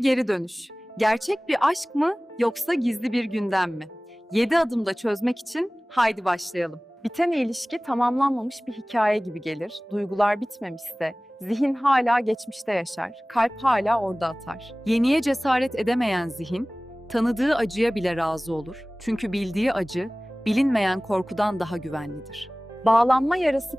geri dönüş. Gerçek bir aşk mı yoksa gizli bir gündem mi? 7 adımda çözmek için haydi başlayalım. Biten ilişki tamamlanmamış bir hikaye gibi gelir. Duygular bitmemişse, zihin hala geçmişte yaşar, kalp hala orada atar. Yeniye cesaret edemeyen zihin, tanıdığı acıya bile razı olur. Çünkü bildiği acı, bilinmeyen korkudan daha güvenlidir. Bağlanma yarası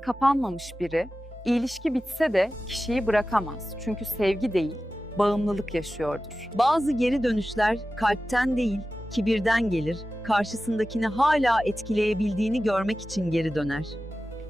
kapanmamış biri, ilişki bitse de kişiyi bırakamaz. Çünkü sevgi değil, bağımlılık yaşıyordur. Bazı geri dönüşler kalpten değil, kibirden gelir. Karşısındakini hala etkileyebildiğini görmek için geri döner.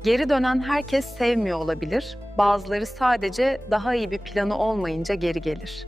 Geri dönen herkes sevmiyor olabilir. Bazıları sadece daha iyi bir planı olmayınca geri gelir.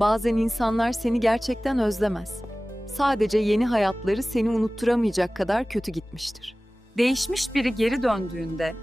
Bazen insanlar seni gerçekten özlemez. Sadece yeni hayatları seni unutturamayacak kadar kötü gitmiştir. Değişmiş biri geri döndüğünde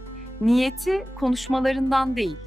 niyeti konuşmalarından değil,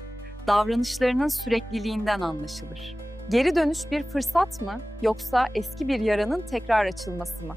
davranışlarının sürekliliğinden anlaşılır. Geri dönüş bir fırsat mı yoksa eski bir yaranın tekrar açılması mı?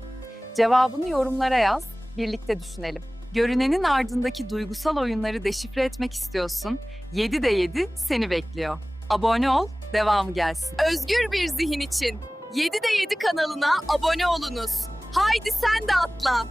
Cevabını yorumlara yaz, birlikte düşünelim. Görünenin ardındaki duygusal oyunları deşifre etmek istiyorsun. 7 de 7 seni bekliyor. Abone ol, devamı gelsin. Özgür bir zihin için 7'de 7 kanalına abone olunuz. Haydi sen de atla.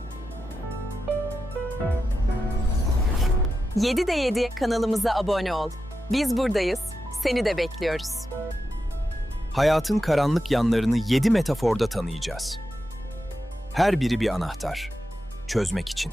7'de 7 kanalımıza abone ol. Biz buradayız. Seni de bekliyoruz. Hayatın karanlık yanlarını yedi metaforda tanıyacağız. Her biri bir anahtar. Çözmek için.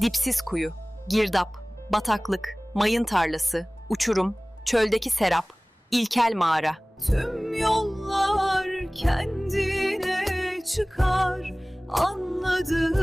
Dipsiz kuyu, girdap, bataklık, mayın tarlası, uçurum, çöldeki serap, ilkel mağara. Tüm yollar kendine çıkar anladığında